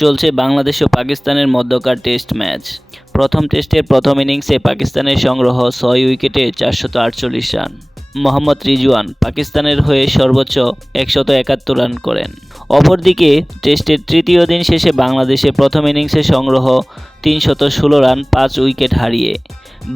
চলছে বাংলাদেশ ও পাকিস্তানের মধ্যকার টেস্ট ম্যাচ। প্রথম টেস্টের প্রথম ইনিংসে পাকিস্তানের সংগ্রহ ছয় উইকেটে চারশত আটচল্লিশ রান। মোহাম্মদ রিজওয়ান পাকিস্তানের হয়ে সর্বোচ্চ একশত একাত্তর রান করেন। অপরদিকে টেস্টের তৃতীয় দিন শেষে বাংলাদেশে প্রথম ইনিংসে সংগ্রহ তিনশত ষোলো রান, পাঁচ উইকেট হারিয়ে।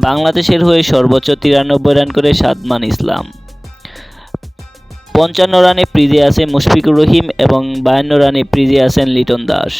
বাংলাদেশের হয়ে সর্বোচ্চ তিরানব্বই রান করে সাদমান ইসলাম। পঞ্চান্ন রানে প্রিজে আছে মুশফিকুর রহিম এবং বায়ান্ন রানে প্রিজে আছেন লিটন দাস।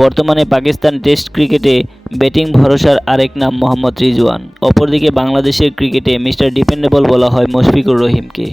বর্তমানে পাকিস্তান টেস্ট ক্রিকেটে ব্যাটিং ভরসার আরেক নাম মোহাম্মদ রিজওয়ান। অপরদিকে বাংলাদেশের ক্রিকেটে মিস্টার ডিপেন্ডেবল বলা হয় মুশফিকুর রহিমকে।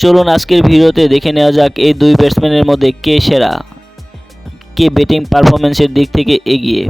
চলুন আজকের ভিডিওতে দেখে নেওয়া যাক এই দুই ব্যাটসম্যানের মধ্যে কে সেরা, কে ব্যাটিং পারফরমেন্সের দিক থেকে এগিয়ে।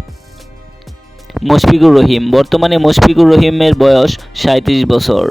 মুশফিকুর রহিম, বর্তমানে মুশফিকুর রহিমের বয়স সাঁত্রিশ বছর।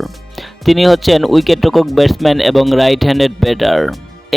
তিনি হচ্ছেন উইকেটরক্ষক ব্যাটসম্যান এবং রাইট হ্যান্ডেড ব্যাটার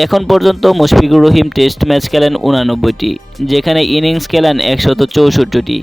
এখন পর্যন্ত মুশফিকুর রহিম টেস্ট ম্যাচ খেলেন উনানব্বইটি, যেখানে ইনিংস খেলেন একশত চৌষট্টিটি।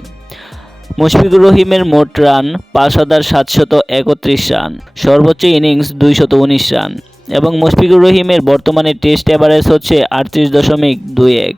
মুশফিকুর রহিমের মোট রান পাঁচ হাজার সাতশত একত্রিশ রান, সর্বোচ্চ ইনিংস দুইশত উনিশ রান, এবং মুশফিকুর রহিমের বর্তমানে টেস্ট অ্যাভারেজ হচ্ছে আটত্রিশ দশমিক দুই এক।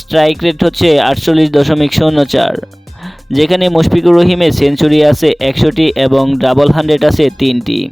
স্ট্রাইক রেট হচ্ছে আটচল্লিশ দশমিক শূন্য চার। যেখানে মুশফিকুর রহিমের সেঞ্চুরি আছে একশোটি এবং ডাবল হান্ড্রেড আছে তিনটি।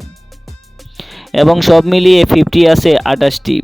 এবং সব মিলিয়ে ফিফটি আছে আটাশটি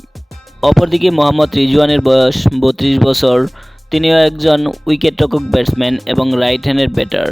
অপরদিকে মোহাম্মদ রিজওয়ানের বয়স বত্রিশ বছর। তিনিও একজন উইকেট রক্ষক ব্যাটসম্যান এবং right handed batter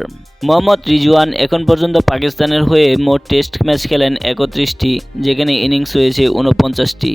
Mohammad Rizwan এখন পর্যন্ত পাকিস্তানের হয়ে মোট টেস্ট ম্যাচ খেলেন একত্রিশটি, যেখানে ইনিংস হয়েছে উনপঞ্চাশটি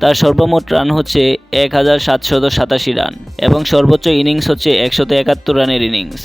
তার সর্বমোট রান হচ্ছে এক হাজার সাতশত সাতাশি রান এবং সর্বোচ্চ ইনিংস হচ্ছে একশত একাত্তর রানের ইনিংস।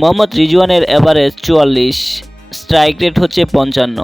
মোহাম্মদ রিজওয়ানের অ্যাভারেজ চুয়াল্লিশ, স্ট্রাইক রেট হচ্ছে পঞ্চান্ন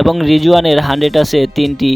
এবং রিজওয়ানের হান্ড্রেড আছে তিনটি,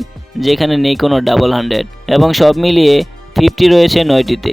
যেখানে নেই কোনো ডাবল হান্ড্রেড এবং সব মিলিয়ে ফিফটি রয়েছে নয়টিতে।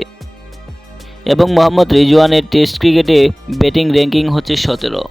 এবং মোহাম্মদ রিজওয়ানের টেস্ট ক্রিকেটে ব্যাটিং র্যাঙ্কিং হচ্ছে সতেরো,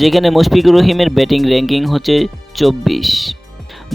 যেখানে মুশফিকুর রহিমের ব্যাটিং র্যাঙ্কিং হচ্ছে চব্বিশ।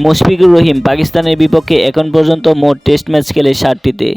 মুশফিকুর রহিম পাকিস্তানের বিপক্ষে এখন পর্যন্ত মোট টেস্ট ম্যাচ খেলে ষাটটিতে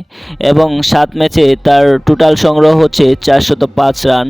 এবং সাত ম্যাচে তার টোটাল সংগ্রহ হচ্ছে চারশত পাঁচ রান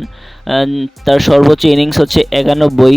তার সর্বোচ্চ ইনিংস হচ্ছে একানব্বই,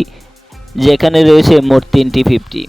যেখানে রয়েছে মোট তিনটি ফিফটি।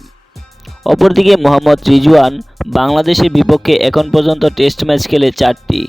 অপরদিকে মোহাম্মদ রিজওয়ান বাংলাদেশের বিপক্ষে এখন পর্যন্ত টেস্ট ম্যাচ খেলে চারটি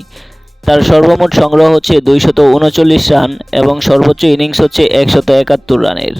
তার সর্বমোট সংগ্রহ হচ্ছে দুইশত উনচল্লিশ রান এবং সর্বোচ্চ ইনিংস হচ্ছে একশত একাত্তর রানের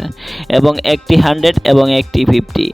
এবং একটি হান্ড্রেড এবং একটি ফিফটি।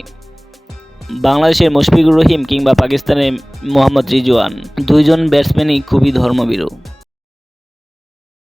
বাংলাদেশের মুশফিকুর রহিম কিংবা পাকিস্তানের মোহাম্মদ রিজওয়ান, দুইজন ব্যাটসম্যানই খুবই ধর্মভীরু।